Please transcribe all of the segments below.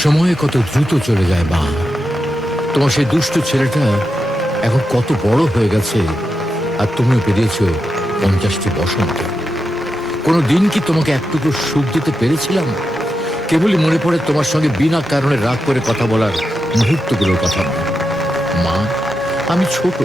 সময় কত দ্রুত চলে যায়, মা। তোমার সেই দুষ্ট ছেলেটা এখন কত বড় হয়ে গেছে, আর তুমিও পেরিয়েছ পঞ্চাশটি বসন্ত। কোনো দিন কি তোমাকে একটুকু সুখ দিতে পেরেছিলাম? কেবলই মনে পড়ে তোমার সঙ্গে বিনা কারণে রাগ করে কথা বলার মুহূর্তগুলোর কথা মা, আমি ছোট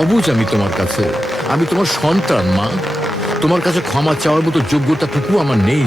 অবুজ আমি তোমার কাছে। আমি তোমার সন্তান, মা। তোমার কাছে ক্ষমা চাওয়ার মতো যোগ্যতাটুকু আমার নেই।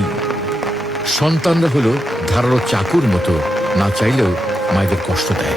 সন্তানরা হলো ধারালো চাকুর মতো, না চাইলেও মায়েদের কষ্ট দেয়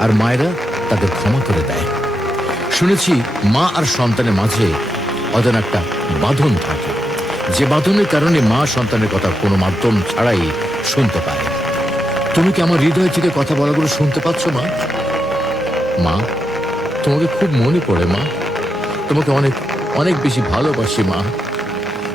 আর মায়েরা তাদের ক্ষমা করে দেয়। শুনেছি মা আর সন্তানের মাঝে অজানা একটা বাঁধন থাকে। যে বাঁধনের কারণে মা সন্তানের কথা কোনো মাধ্যম ছাড়াই শুনতে পারে। তুমি কি আমার হৃদয় থেকে কথা বলাগুলো শুনতে পাচ্ছ, মা? মা, তোমাকে খুব মনে পড়ে, মা। তোমাকে অনেক অনেক বেশি ভালোবাসি, মা।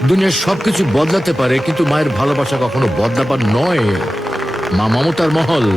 দুনিয়ার সবকিছু বদলাতে পারে, কিন্তু মায়ের ভালোবাসা কখনো বদলাবার নয়। মা মমতার মহল,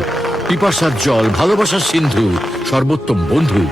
পিপাসার জল, ভালোবাসার সিন্ধু, সর্বোত্তম বন্ধু,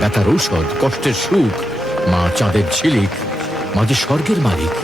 ব্যথার ঔষধ, কষ্টের সুখ, মা চাঁদের ঝিলিক, মা যে স্বর্গের মালিক।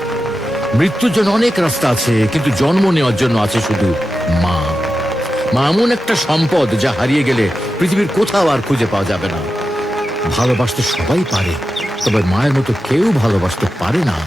মৃত্যুর জন্য অনেক রাস্তা আছে, কিন্তু জন্ম নেওয়ার জন্য আছে শুধু মা। মা এমন একটা সম্পদ যা হারিয়ে গেলে পৃথিবীর কোথাও আর খুঁজে পাওয়া যাবে না। ভালোবাসতে সবাই পারে, তবে মায়ের মতো কেউ ভালোবাসতে পারে না।